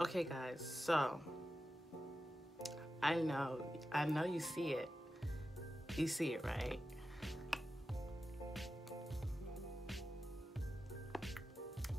Okay, guys, so I know, I know you see it. You see it, right?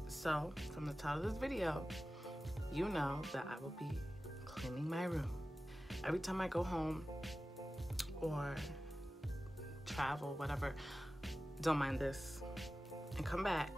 So, from the top of this video, you know that I will be cleaning my room. Every time I go home or travel, whatever, don't mind this, and come back,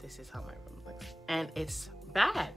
this is how my room. And it's bad.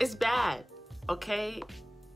It's bad, okay?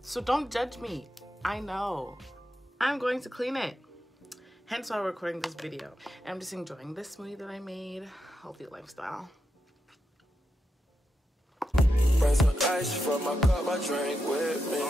So don't judge me. I know. I'm going to clean it. Hence why I'm recording this video. And I'm just enjoying this smoothie that I made. Healthy lifestyle. Some ice from my cup, I drink with me.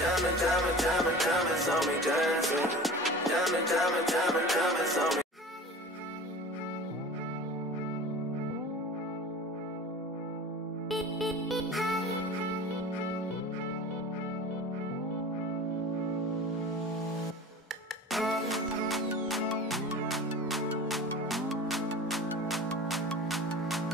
Diamond, diamond, diamond, diamonds on me dancing. Diamond, diamond, diamond, diamonds on me.